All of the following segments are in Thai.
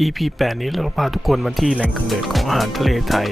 EP 8 นี้เราพาทุกคนมาที่แหล่งกำเนิดของอาหารทะเลไทย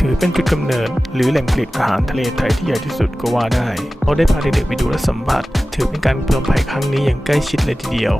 ถือเป็นจุดกำเนิด หรือแหล่งผลิตอาหารทะเลไทยที่ใหญ่ที่สุดก็ว่าได้เราได้พาเด็กๆไปดูและสัมผัส ถือเป็นการเพิ่มภัยครั้งนี้อย่างใกล้ชิดเลยทีเดียว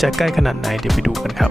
จะใกล้ขนาดไหนเดี๋ยวไปดูกันครับ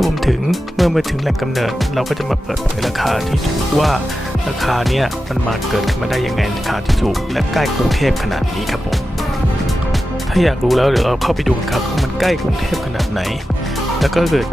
รวมถึงเมื่อมาถึงแหล่งกำเนิด เราก็จะมาเปิดเผยราคาที่ถูกว่า ราคาเนี้ยมันมาเกิดขึ้นมาได้ยังไงราคาที่ถูก และใกล้กรุงเทพขนาดนี้ครับผมถ้าอยากรู้แล้วเดี๋ยวเราเข้าไปดูกันครับว่ามันใกล้กรุงเทพขนาดไหน แล้วก็เกิด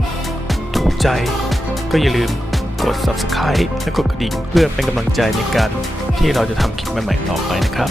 ถูกใจ ก็อย่าลืมกด subscribe และกดกระดิ่งเพื่อเป็นกำลังใจในการที่เราจะทำคลิปใหม่ๆต่อไปนะครับ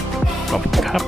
ขอบคุณครับ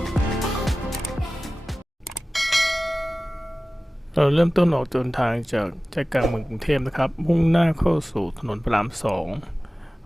เราเริ่มต้นออกเดินทางจากใจกลางเมืองกรุงเทพนะครับ มุ่งหน้าเข้าสู่ถนนพระรามสอง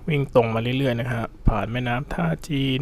วิ่งตรงมาเรื่อยๆนะครับผ่านแม่น้ำท่าจีน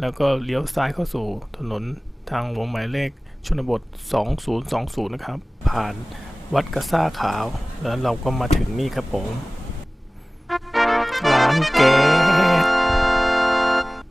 แล้วก็เลี้ยวซ้ายเข้าสู่ถนนทางหลวงหมายเลขชนบท 2020 นะครับ ผ่าน วัดกระซ่าขาว แล้วเราก็มาถึงนี่ครับผม ร้านแก๊ส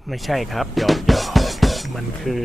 ไม่ใช่ครับหยอกหยอกมันคือ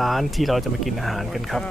ร้านที่เราจะมากินอาหารกันครับ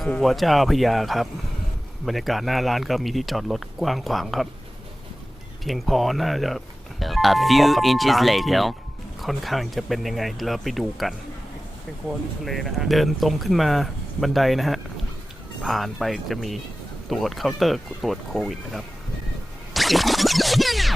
ครัวเจ้าพระยาครับ บรรยากาศหน้าร้านก็มีที่จอดรถกว้างขวางครับ เพียงพอน่าจะ A few พอกับ inches ร้านที่ later. ค่อนข้างจะเป็นยังไงเราไปดูกัน เป็นครัวริมทะเลนะฮะ เดินตรงขึ้นมาบันไดนะฮะ ผ่านไปจะมีตรวจเคาน์เตอร์ตรวจโควิดนะครับเอ๊ะ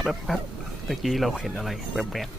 แป๊บๆตะกี้เราเห็นอะไรแวบ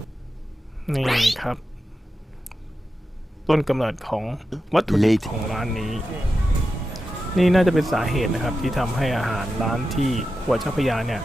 ๆนี่ครับ ต้นกำเนิดของวัตถุดิบของร้านนี้ นี่น่าจะเป็นสาเหตุนะครับ ที่ทำให้อาหารร้านที่ครัวเจ้าพยาเนี่ย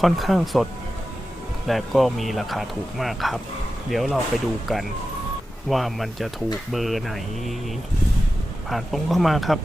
ค่อนข้างสด และก็มีราคาถูกมากครับ เดี๋ยวเราไปดูกันว่ามันจะถูกเบอร์ไหน ผ่านตรงเข้ามาครับ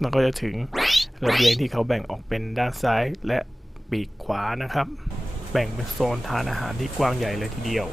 เราก็จะถึงระเบียงที่เขาแบ่งออกเป็นด้านซ้ายและปีกขวานะครับ แบ่งเป็นโซนทานอาหารที่กว้างใหญ่เลยทีเดียว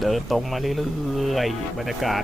เดินตรงมาเรื่อยๆบรรยากาศ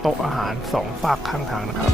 โต๊ะอาหารสองฝากข้างทางนะครับ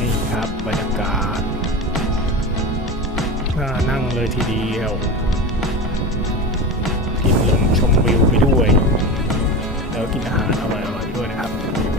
นี่ครับบรรยากาศน่านั่งเลยทีเดียวกินลมชมวิวไปด้วย แล้วกินอาหารอร่อยๆด้วยนะครับ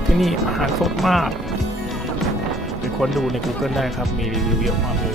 ที่นี่อาหารสดมากไปค้นดูใน Google ได้ครับ มีรีวิวเยอะมากเลย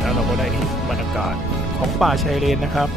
แล้วเราก็ได้ที่บรรยากาศของป่าชายเลนนะครับ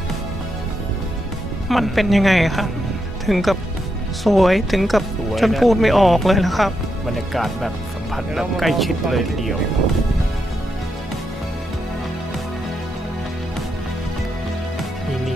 มันเป็นยังไงคะถึงกับสวยถึงกับสวยฉันพูดไม่ออกเลยนะครับ บรรยากาศแบบสัมผัสแบบใกล้ชิดเลยทีเดียว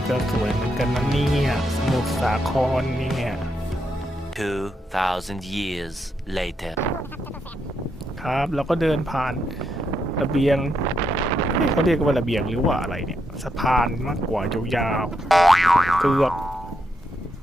ก็สวยเหมือนกันนะเนี่ยสมุทรสาครเนี่ย 2,000 years later. ครับแล้วก็เดินผ่านระเบียงเอ๊ะเขาเรียกว่าระเบียงหรือว่าอะไรเนี่ยสะพานมากกว่ายาวๆเกือบ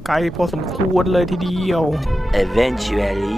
ไกลพอสมควรเลยทีเดียว Eventually.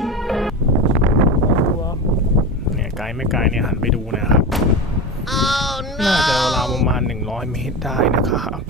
เนี่ยไกลไม่ไกลเนี่ยหันไปดูนะครับ น่าจะราวประมาณ 100 เมตรได้นะครับ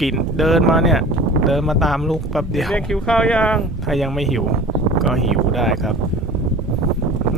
กินเดินมาเนี่ย เดินมาตามลูกแป๊บเดียวเรียกคิวข้าวยังถ้ายังไม่หิว ก็หิวได้ครับ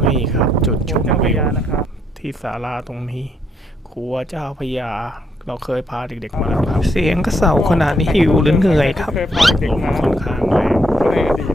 นี่ครับ จุดชครัวมเจ้าพระวิวยานะครับที่ศาลาตรงนี้ครัวเจ้าพระยา เราเคยพาเด็กๆมาแล้วครับ เสียงกระเสาขนาดนี้หิวหรือเหนื่อยครับเคยพาเด็กลมๆมาค่อนข้างแรงในอดีต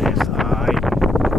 ในซ้าย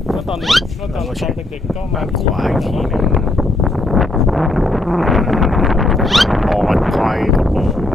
เมื่อตอนเมื่อตอนตอนเด็กๆก็มาด้านขวาอีกทีหนึงปลอดภัยครับผมมี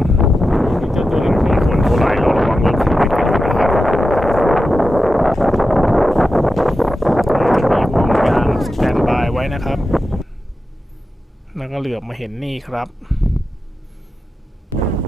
เจ้าตัวหนึ่งบางคนเท่าไหร่เราระวังเรื่องโควิดกันอยู่นะครับเราจะมีห่วงยางสแตนบายไว้นะครับ แล้วก็เหลือบมาเห็นนี่ครับ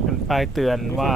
เป็นป้ายเตือนว่า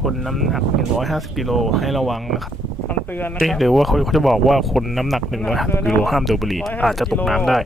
คนน้ำหนัก 150กิโลให้ระวังนะครับคำเตือนนะเอ๊ะครับหรือว่าเขาเขาจะบอกว่าคนน้ำหนัก150กิโลห้ามดูดบุหรี่อาจจะตกน้ำได้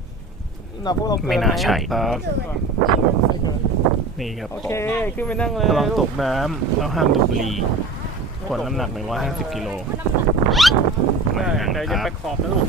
น่ะพวกเราเกิไม่น่าใช่ครับไม่เกิ นนี่ครับโอเค ขึ้นไปนั่งเลยระวังตกน้ำแล้วห้ามดูดบุหรี่คนน้ำหนัก150กิโลไม่ได้นั่งเดี๋ยวคจะรับไปขอบนะลูก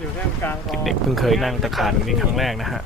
อยู่แค่กลางคอเด็กเพิ่งเคยนั่งตะขาตรงนี้ครั้งแรกนะฮะ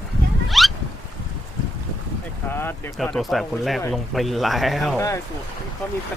ไอ้ขาดเดี๋ยวเจ้าตัวแสบคนแรกลงไปแล้วได้สูตรเขามีกระ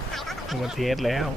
มันเทสแล้ว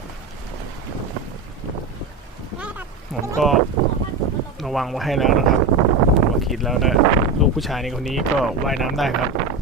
ผมก็ระวังไว้ให้แล้วนะครับผมก็คิดแล้วนะลูกผู้ชายในคนนี้ก็ว่ายน้ำได้ครับแต่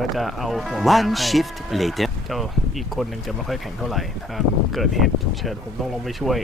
ก็จะเอาห่วงยาง One ให้ shift later. เจ้าอีกคนหนึ่งจะไม่ค่อยแข็งเท่าไหร่ถ้าเกิดเหตุฉุกเฉินผมต้องลงไปช่วย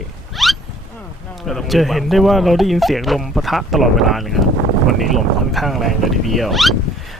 อ่าจะเห็นได้ว่าเราได้ยินเสียงลมปะทะตลอดเวลาเลยครับ วันนี้ลมค่อนข้างแรงเลยทีเดียว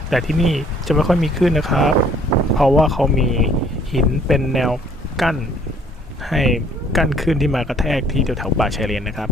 แต่ที่นี่จะไม่ค่อยมีคลื่นนะครับ เพราะว่าเขามีหินเป็นแนวกั้นให้กั้นคลื่นที่มากระแทกที่แถวๆป่าชายเลนนะครับ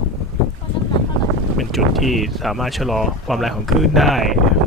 เป็นจุดที่สามารถชะลอความแรงของคลื่นได้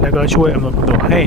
แล้วก็ช่วยอำนวยความสะดวกให้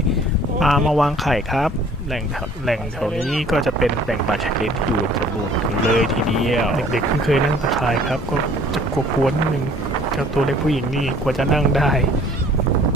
ปลามาวางไข่ครับ แหล่งแถวแหล่งแถวนี้ก็จะเป็นแหล่งป่าชายเลนที่อยู่รวมๆกันเลยทีเดียว เด็กๆเพิ่งเคยนั่งตะข่ายครับ ก็จะกลัวๆนิดนึงเจ้าตัวเล็กผู้หญิงนี่กว่าจะนั่งได้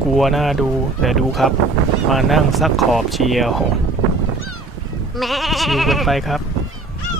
กลัวหน้าดูแต่ดูครับ มานั่งซักขอบเชียวชิวกันไปครับ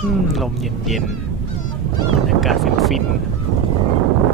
อืมลมเย็นๆบรรยากาศฟินๆ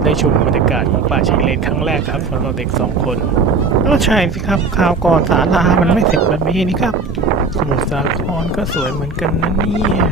ได้ชมบรรยากาศของป่าชายเลนครั้งแรกครับสำหรับเด็กสองคนก็ใช่สิครับข่าวก่อนศาลามันไม่เสร็จแบบนี้นี่ครับ สมุทรสาครก็สวยเหมือนกันนะเนี่ย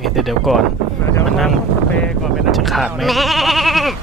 นี่แต่เดี๋ยวก่อนมานั่งจะขาดไหม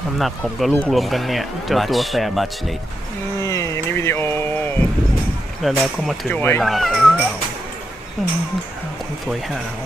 น้ำหนักผมกับลูกรวมกันเนี่ยเจ้า Much, ตัวแสบ much later. นี่นี่วิดีโอ แล้วแล้วก็มาถึงสวยเวลาของเราอืมคนสวยหาว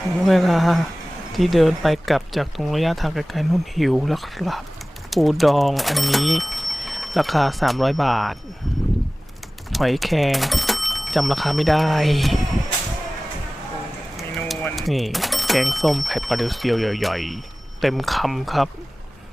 ถึงเวลา ที่เดินไปกลับจากตรงระยะทางไกลๆนู่นหิวแล้วครับปูดองอันนี้ราคา 300 บาท หอยแครงจำราคาไม่ได้เมนูวันนี่แกงส้มไข่ปลาเดลเซียวใหญ่ๆเต็มคำครับ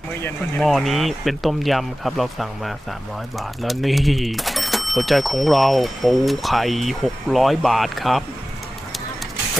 มื้อเย็นหม้อนี้เป็นต้มยำครับ เราสั่งมา 300 บาทแล้วนี่หัวใจของเราปูไข่ 600 บาทครับ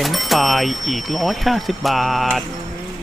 เป็นปลายอีก 150 บาท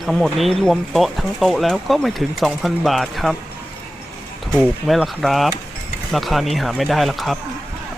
ทั้งหมดนี้รวมโต๊ะทั้งโต๊ะแล้วก็ไม่ถึง 2,000 บาทครับ ถูกไหมล่ะครับ ราคานี้หาไม่ได้แล้วครับ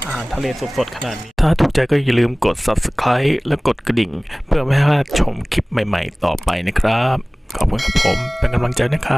อาหารทะเลสดๆขนาดนี้ ถ้าถูกใจก็อย่าลืมกด subscribe และกดกระดิ่ง เพื่อไม่ให้พลาดชมคลิปใหม่ๆ ต่อไปนะครับ ขอบคุณครับผม เป็นกำลังใจนะครับ